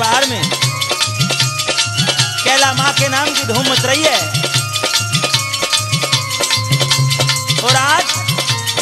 दरबार में। कैला माँ के नाम की धूम मच रही है। और आज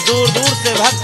दूर दूर से भक्त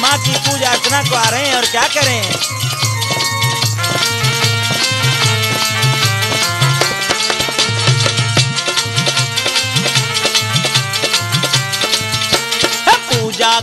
माँ की पूजा अर्चना को आ रहे हैं और क्या करें?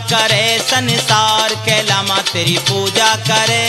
करे संसार कैला माँ तेरी पूजा करे।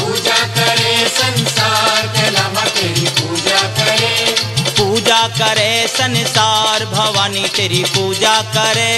पूजा करे संसार कैलामा तेरी पूजा करे। पूजा करे संसार भवानी तेरी पूजा करे।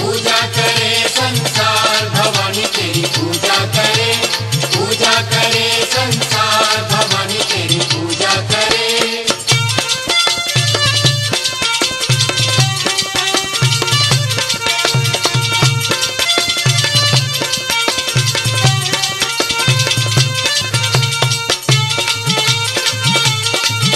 पूजा करे संसार।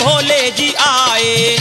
भोले जी आए।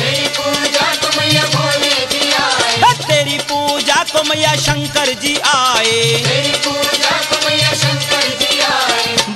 तेरी पूजा को मैया शंकर जी आए।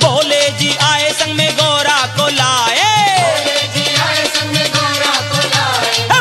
भोले जी आए संग में गौरा को लाए।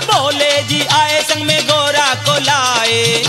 भोले जी आए संग में गौरा को लाए।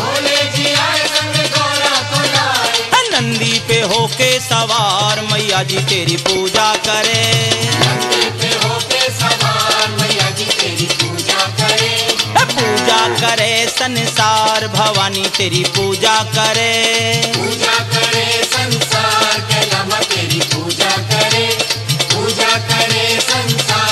नंदी पे होके सवार मैया जी तेरी पूजा करे। संसार भवानी तेरी पूजा करे। पूजा करे संसार के तेरी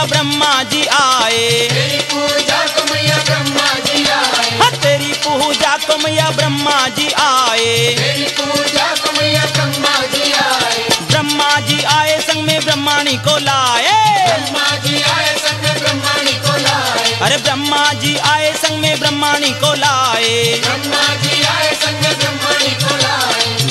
मैया ब्रह्मा जी आए। तेरी पूजा को मैया ब्रह्मा जी आए। हाँ, तेरी पूजा को मैया ब्रह्मा जी आए। तेरी पूजा को मैया ब्रह्मा जी आए। ब्रह्मा जी आए संग में ब्रह्माणी को लाए। ब्रह्मा जी आए संग में ब्रह्माणी को लाए। अरे ब्रह्मा जी आए संग में ब्रह्माणी को लाए। ब्रह्मा जी आए संग में ब्रह्माणी को लाए।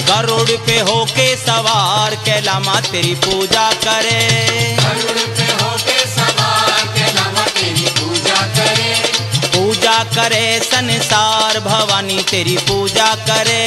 गरुड़ पे होके सवार कैलामा तेरी पूजा करे। गरुड़ पे पूजा करे संसार भवानी तेरी पूजा करे।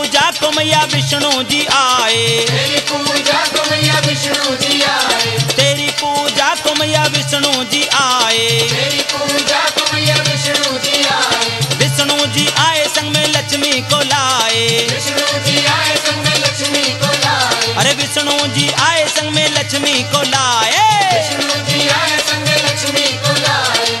मैया विष्णु जी आए। तेरी पूजा को मैया विष्णु जी आए। तेरी पूजा को मैया विष्णु जी आए। तेरी पूजा को मैया विष्णु जी आए। विष्णु जी आए संग में लक्ष्मी को लाए। विष्णु जी आए संग में लक्ष्मी को लाए। अरे विष्णु जी आए संग में लक्ष्मी को लाए। विष्णु जी आए संग में लक्ष्मी को लाए।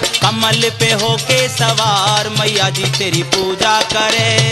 कमल पे होके सवार मैया जी तेरी पूजा करे।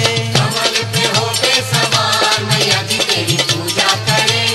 पूजा करे।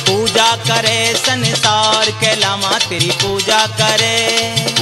पूजा करे संसार कैलामा तेरी पूजा करे।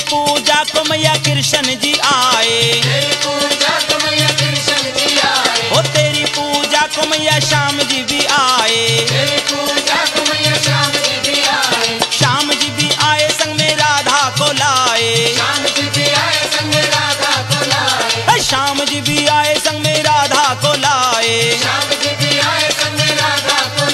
आए पूजा को मैया कृष्ण जी आए। ओ तेरी पूजा को मैया श्याम जी भी आए।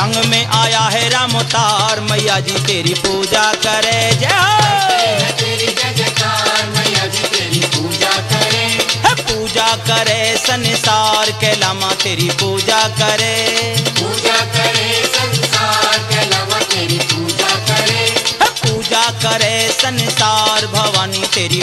संग में आया है राम अवतार मैया जी तेरी पूजा करे। जय तेरी तेरी पूजा करें संसार के लामा तेरी पूजा करे। पूजा करे संसार के अलावा तेरी पूजा करे पूजा करे संसार भवानी तेरी